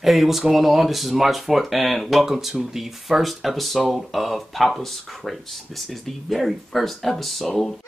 Hey, what's going on? This is March Forth, and welcome to the first episode of Papa's Crates. This is the very first episode.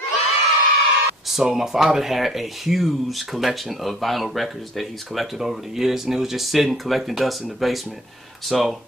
So, my father had a huge collection of vinyl records that he's collected over the years, and it was just sitting collecting dust in the basement. So,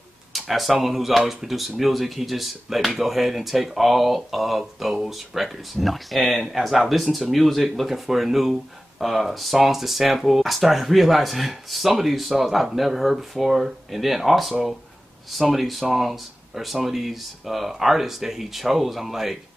as someone who's always producing music, he just let me go ahead and take all of those records. Nice. And as I listened to music, looking for a new uh, songs to sample, I started realizing some of these songs I've never heard before, and then also some of these songs or some of these uh, artists that he chose, I'm like,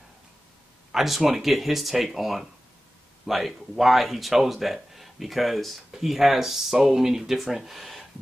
I just want to get his take on like why he chose that. Because he has so many different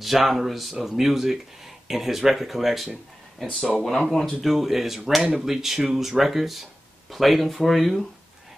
genres of music in his record collection. And so what I'm going to do is randomly choose records, play them for you,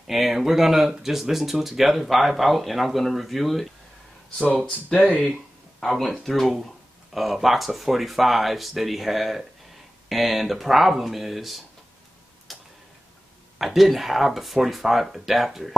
and we're gonna just listen to it together, vibe out, and I'm gonna review it. So today I went through a box of 45s that he had, and the problem is I didn't have the 45 adapter.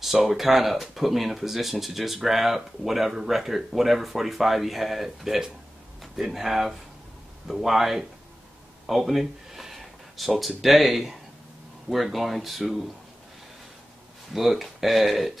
So it kind of put me in a position to just grab whatever record, whatever 45 he had that didn't have the wide opening. So today we're going to look at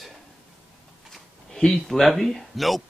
Heath Levy. Nope.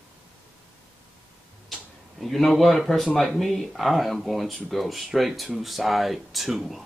And you know what? A person like me, I am going to go straight to side two.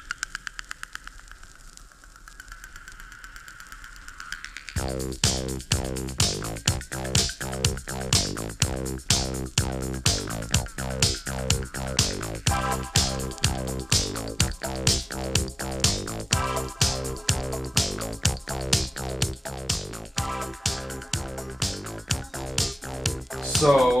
So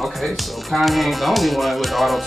Okay, so Kanye ain't the only one with auto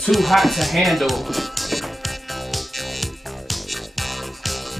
Too Hot to Handle.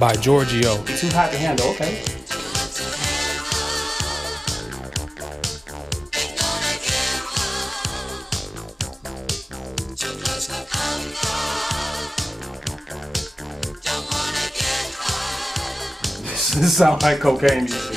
by Giorgio. Too Hot to Handle, okay. This sounds like cocaine music.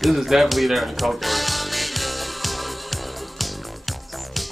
this is definitely there in the cocaine.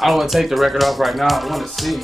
I don't want to take the record off right now. I want to see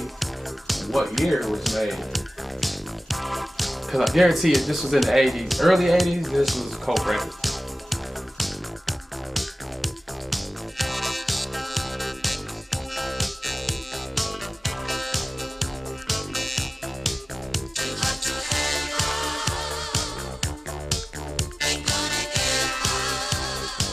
what year it was made. Because I guarantee you, this was in the 80s. Early 80s, this was Coke record.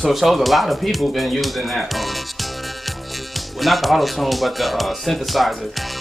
So it shows a lot of people been using that. Um, well, not the auto tune, but the uh, synthesizer.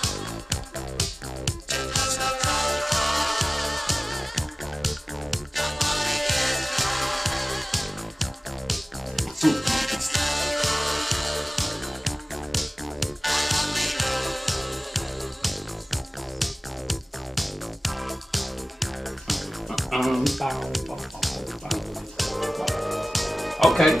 Okay,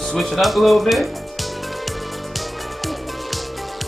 switch it up a little bit.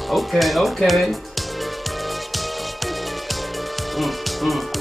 Okay, okay. Mm, mm.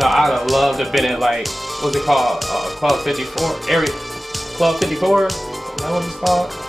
No, I'd have loved to have been in like, what's it called? Uh, Club 54? Area, Club 54? Is that what it's called?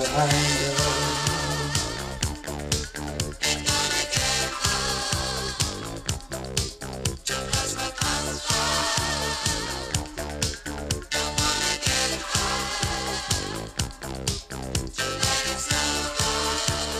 Handle.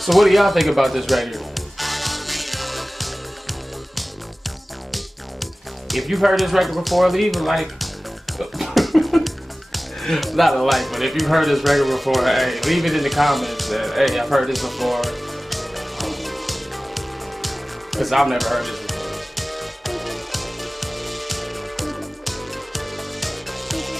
So what do y'all think about this record? If you've heard this record before, leave a like. Not a like, but if you've heard this record before, hey, leave it in the comments that, hey, I've heard this before. Because I've never heard this before.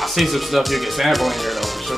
I see some stuff you can sample in here though, for sure.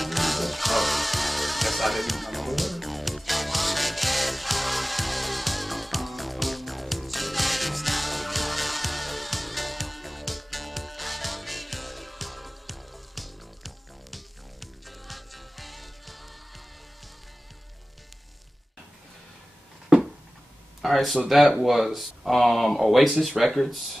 All right, so that was um, Oasis Records.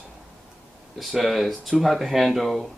It says "Too Hot to Handle."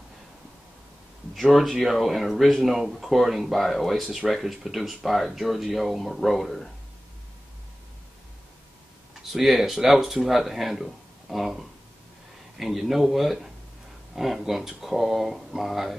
Giorgio, an original recording by Oasis Records, produced by Giorgio Moroder. So yeah, so that was "Too Hot to Handle." Um, and you know what? I am going to call my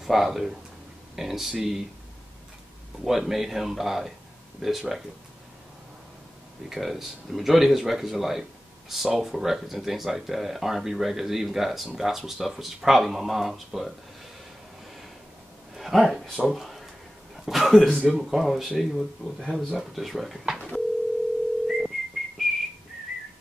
father and see what made him buy this record because the majority of his records are like soulful records and things like that, R&B records. He even got some gospel stuff, which is probably my mom's. But all right, so let's give him a call and see what, what the hell is up with this record.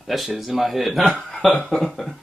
That shit is in my head now.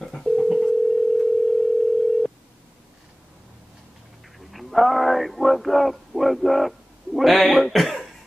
All right, what's up? What's up? What, Hey. what's,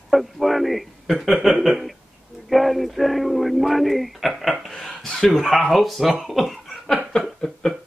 what's funny? you got anything with money? Shoot, I hope so. no,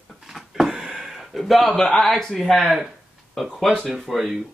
but I actually had a question for you.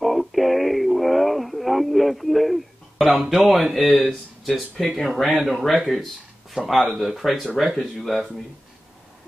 Okay, well, I'm listening. What I'm doing is just picking random records from out of the crates of records you left me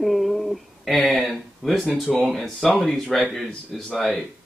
Mm, and listening to them. And some of these records is like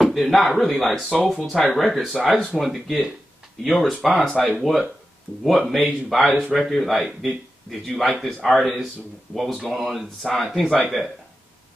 they're not really like soulful type records. So I just wanted to get your response. Like, what what made you buy this record? Like, did did you like this artist? What was going on at the time? Things like that.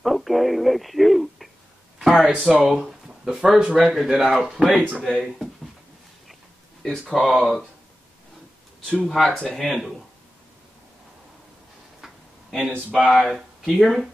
okay, let's shoot. All right, so the first record that I'll play today is called Too Hot to Handle. And it's by, can you hear me?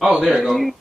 Oh, there you go.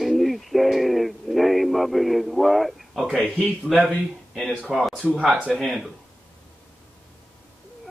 And you say the name of it is what? Okay, Heath Levy, and it's called Too Hot to Handle.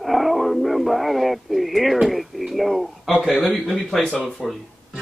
I don't remember. I'd have to hear it to know. Okay, let me let me play something for you. All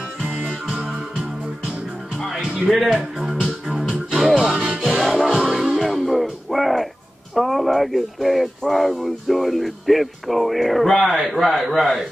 right, you hear that? Yeah, but I don't remember why. All I can say is probably was during the disco era. Right, right, right.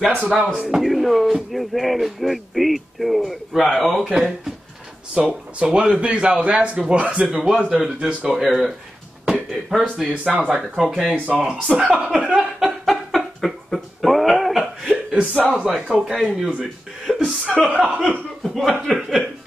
That's what I was. And you know, just had a good beat to it. Right. Oh, okay. So, so one of the things I was asking was if it was during the disco era. It, it, personally, it sounds like a cocaine song. What? it sounds like cocaine music. So I was wondering.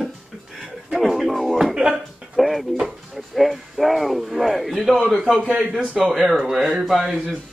I don't know what that, what that sounds like. You know the cocaine disco era where everybody's just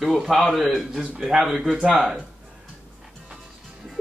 doing powder, and just having a good time.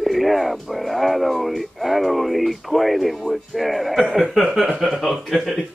Yeah, but I don't, I don't equate it with that. Okay.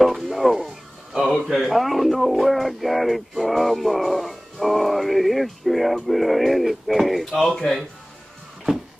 Oh no. Oh, okay. I don't know where I got it from, or, or the history of it, or anything. Okay.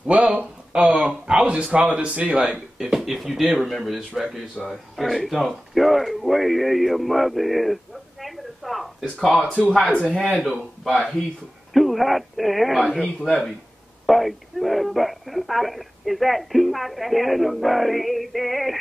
Well, um, I was just calling to see, like, if if you did remember this record. So I guess you don't. Your, where your, your mother is What's the name of the song? It's called "Too Hot to Handle" by Heath too hot to Handle by. Heath Levy. Like, by, by, by, Is that too too hot to handle, handle, baby?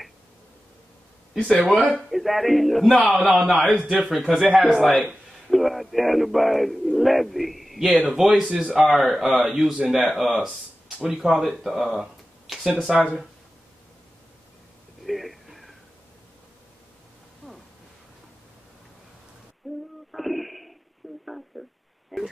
You say what? Is that it? No, no, no. It's different because it has like You by Levy. yeah, the voices are uh, using that uh, what do you call it? The uh, synthesizer. Yeah.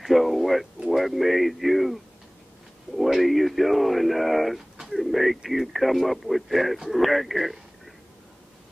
So what what made you what are you doing uh to make you come up with that record?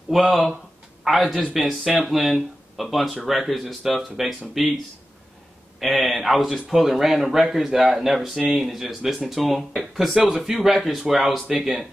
Well, I just been sampling a bunch of records and stuff to make some beats, and I was just pulling random records that I had never seen and just listening to them. Cause there was a few records where I was thinking,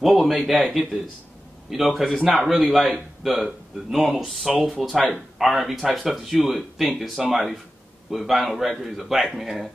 what would make Dad get this? You know, cause it's not really like the the normal soulful type R and B type stuff that you would think that somebody with vinyl records, a black man,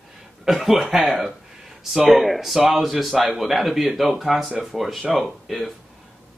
would have. So Yeah. so I was just like, well, that'd be a dope concept for a show if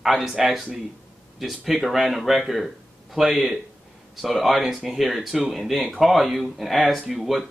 I just actually just pick a random record, play it so the audience can hear it too, and then call you and ask you what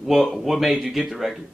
what what made you get the record.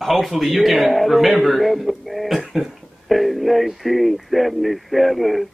Hopefully you yeah, can remember. remember man. In 1977,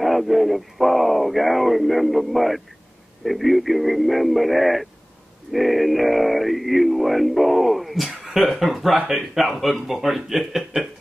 I was in a fog. I don't remember much. If you can remember that, then uh, you wasn't born. right, I wasn't born yet.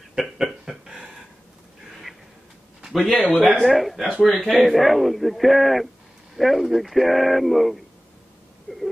but yeah, well that's that- that's where it came that from. was the time. That was the time of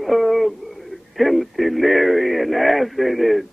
of Timothy Leary and acid and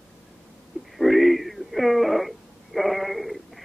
free uh, uh,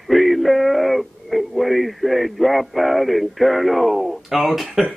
free love. What he say? Drop out and turn on. Okay.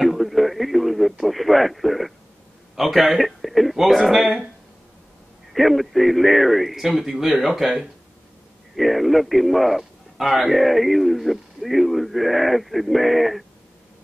He was a he was a professor. okay. What was his name? Timothy Leary. Timothy Leary. Okay. Yeah, look him up. All right. Yeah, he was a he was an acid man,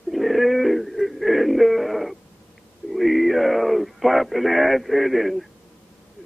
and, and uh, we uh, was popping acid and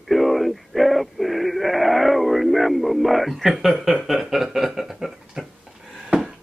doing stuff, and I don't remember much.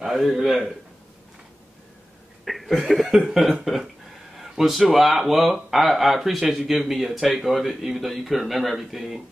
I hear that. Well, sure. I, well, I, I appreciate you giving me your take on it, even though you couldn't remember everything.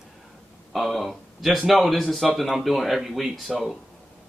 Uh, just know this is something I'm doing every week, so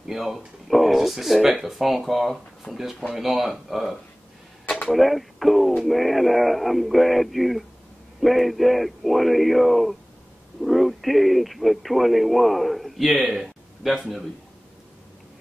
you know, Oh, just okay. expect a phone call from this point on. Uh, Well, that's cool, man. Uh, I'm glad you made that one of your routines for 21. yeah, definitely.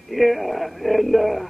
Yeah, and uh,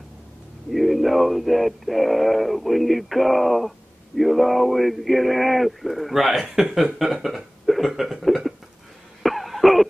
you know that uh, when you call, you'll always get an answer. Right.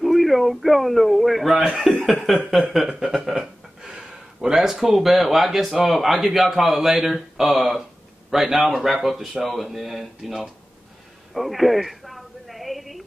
we don't go nowhere. right. well, that's cool, man. Well, I guess uh, I'll give y'all a call later. Uh, right now, I'm gonna wrap up the show, and then you know. Okay. Songs in the 80s?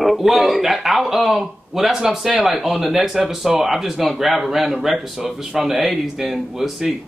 Okay. Well, that I'll um. Well, that's what I'm saying. Like on the next episode, I'm just gonna grab a random record. So if it's from the '80s, then we'll see.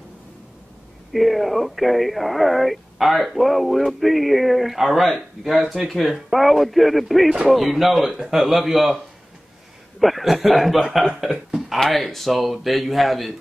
yeah, okay. All right. All right. Well, we'll be here. All right. You guys take care. Power to the people. You know it. I love you all. Bye. All right, so there you have it.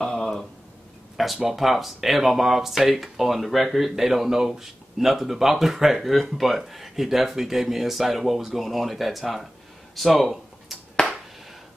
Uh, that's my pops and my mom's take on the record. They don't know nothing about the record, but he definitely gave me insight of what was going on at that time. So,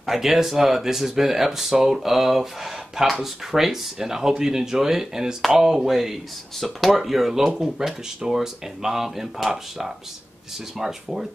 I guess uh, this has been an episode of Papa's Crates, and I hope you'd enjoy it. And as always, support your local record stores and mom and pop shops. This is March Forth.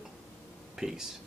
Peace.